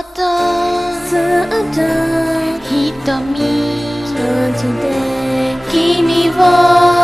っとそっと瞳。閉じて君を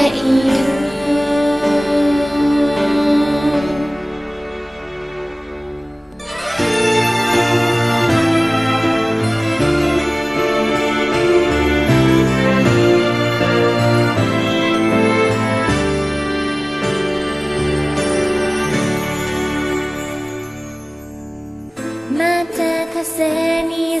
風に誘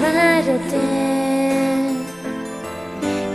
われて。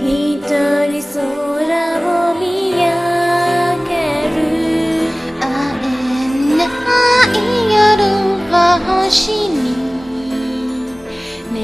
一人空を見上げる。会えない夜は星に。願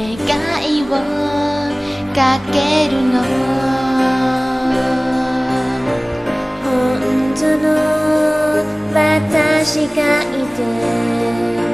いをかけるの。本当の私がいて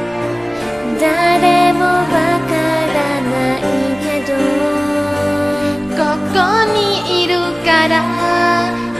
から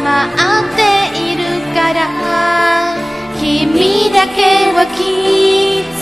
待っているから君だけは気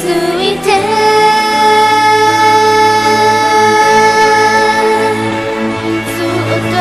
づいて。ずっと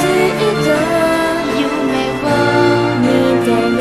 ずっと夢を見てる。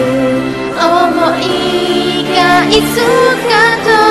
想いがいつか届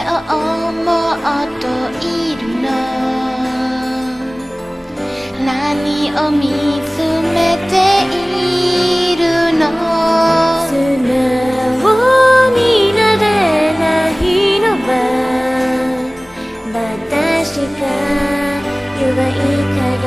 を思うといるの。何を見つめているの？素直になれないのは私が弱いから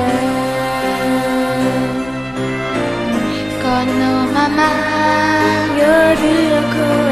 このまま夜を越え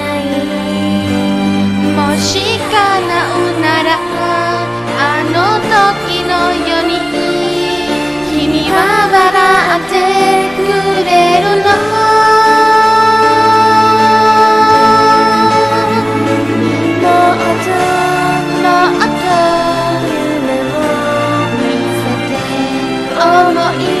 と夢を見せて思い